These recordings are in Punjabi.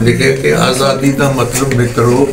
ਲਿਖਿਆ ਕਿ ਆਜ਼ਾਦੀ ਦਾ ਮਤਲਬ ਮਿੱਤਰੋ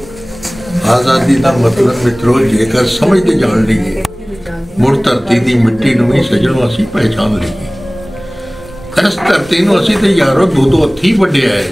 ਆਜ਼ਾਦੀ ਦਾ ਮਤਲਬ ਮਿੱਤਰੋ ਜੇਕਰ ਸਮਝਦੇ ਜਾਣ ਲਈਏ ਮੁੜ ਧਰਤੀ ਦੀ ਮਿੱਟੀ ਨੂੰ ਵੀ ਸਜਣੋਂ ਅਸੀਂ ਪਹਿਚਾਨ ਲਈਏ। ਇਸ ਧਰਤੀ ਨੂੰ ਅਸੀਂ ਤੇ ਯਾਰੋ ਦੋ ਦੋ ਹੱਥੀ ਵੱਡਿਆ ਹੈ।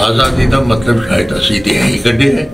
ਆਜ਼ਾਦੀ ਦਾ ਮਤਲਬ ਸ਼ਾਇਦ ਅਸੀਂ ਤੇ ਹੀ ਕੱਢਿਆ ਹੈ।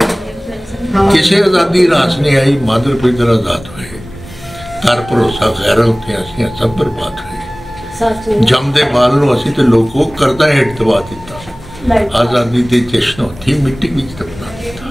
ਕਿਸੇ ਆਜ਼ਾਦੀ ਰਾਸ ਨਹੀਂ ਆਈ ਮਾਦਰ ਪਿਤਰ ਆਜ਼ਾਦ ਹੋਏ। ਕਰ ਭਰੋਸਾ ਖੈਰ ਉੱਤੇ ਅਸੀਂ ਸਭ ਬਰਬਾਦ ਹੋਏ। ਸੱਚ। ਜੰਮਦੇ ਬਾਲ ਨੂੰ ਅਸੀਂ ਤੇ ਲੋਕੋ ਕਰਦਾ ਹੇਠ ਦਬਾ ਦਿੱਤਾ। ਆਜ਼ਾਦੀ ਦੇ ਜਸ਼ਨ ਉੱਥੇ ਮਿੱਟੀ ਵਿੱਚ ਦਬਾ ਦਿੱਤਾ।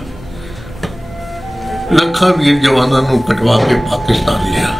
ਲੱਖਾਂ ਵੀਰ ਜਵਾਨਾਂ ਨੂੰ ਕਟਵਾ ਕੇ ਪਾਕਿਸਤਾਨ ਲਿਆ।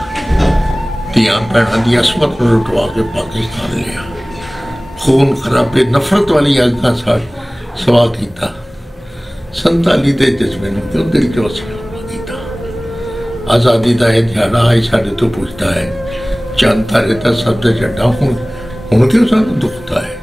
ਧੀਆਂ ਭੈਣਾਂ ਦੀ ਅਸਮਤ ਨੂੰ ਲੁਟਵਾ ਕੇ ਪਾਕਿਸਤਾਨ ਲਿਆ। ਖੂਨ ਖਰਾਬੇ, ਨਫ਼ਰਤ ਵਾਲੀ ਅੱਗਾਂ ਸਾੜ ਸਵਾ ਕੀਤਾ। ਸੰਤਾਲੀ ਦੇ ਜਜ਼ਬੇ ਨੂੰ ਕਿਉਂ ਦਿਲ ਚੋਂ ਸਿਆਣਾ ਕੀਤਾ? ਆਜ਼ਾਦੀ ਦਾ ਇਹ ਦਿਹਾੜਾ ਆਈ ਸਾਡੇ ਤੋਂ ਪੁੱਛਦਾ ਹੈ। ਚੰਦ ਤਾਰੇ ਤਾਂ ਸਭ ਦਾ ਜੱਡਾ ਹੁਣ ਹੁਣ ਕਿਉਂ ਸਾਨੂੰ ਦੁਖਦਾ ਹੈ?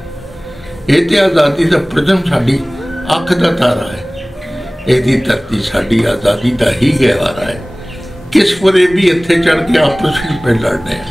ਇਹ ਤੇ ਆਜ਼ਾਦੀ ਦਾ ਪ੍ਰਜਮ ਸਾਡੀ ਅੱਖ ਦਾ ਤਾਰਾ ਹੈ। ਇਹਦੀ ਧਰਤੀ ਸਾਡੀ ਆਜ਼ਾਦੀ ਦਾ ਹੀ ਗਹਿਵਾਰਾ ਹੈ। ਕਿਸ ਪਰੇ ਵੀ ਇੱਥੇ ਚੜ ਕੇ ਆਪਸ ਵਿੱਚ ਪੈ ਲੜਨੇ ਆ।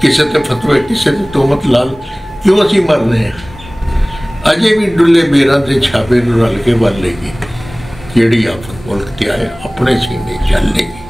ਕਿਸੇ ਤੇ ਫਤਵੇ, ਕਿਸੇ ਤੇ ਤੋਮਤ ਲਾਲ, ਕਿਉਂ ਅਸੀਂ ਮਰਨੇ ਆ? ਅਜੇ ਵੀ ਡੁੱਲੇ ਬੇਰਾਂ ਦੇ ਛਾਪੇ ਨੂੰ ਰਲ ਕੇ ਬੰਨ ਲੇਗੀ ਜਿਹੜੀ ਆਫਤ ਮੁਲਕ ਤੇ ਆਏ, ਆਪਣੇ ਸੀਨੇ ਚੱਲ ਲੇਗੀ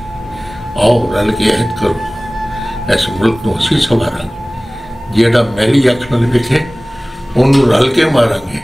ਆਓ ਰਲ ਕੇ ਅਹਿਦ ਕਰੋ। ਇਸ ਮੁਲਕ ਨੂੰ ਅਸੀਂ ਸਵਾਰਾਂਗੇ। ਜਿਹੜਾ ਮੈਲੀ ਅੱਖ ਨਾਲ ਵੇਖੇ ਉਹਨੂੰ ਰਲ ਕੇ ਮਾਰਾਂਗੇ।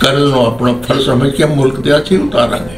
ਕਰਜ਼ ਨੂੰ ਆਪਣਾ ਫਰਜ਼ ਸਮਝ ਕੇ ਮੁਲਕ ਤੇ ਅਸੀਂ ਉਤਾਰਾਂਗੇ।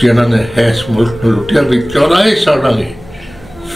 ਜਿਨ੍ਹਾਂ ਨੇ ਹੈ ਇਸ ਮੁਲਕ ਨੂੰ ਲੁੱਟਿਆ, ਵੀ ਚੌਰਾਹੇ ਸਾੜਾਂਗੇ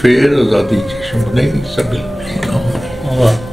ਫੇਰ ਆਜ਼ਾਦੀ ਚਸ਼ਮ ਨਹੀਂ ਸਭਿਲ ਨਹੀਂ ਨਾ ਹੋਣੀ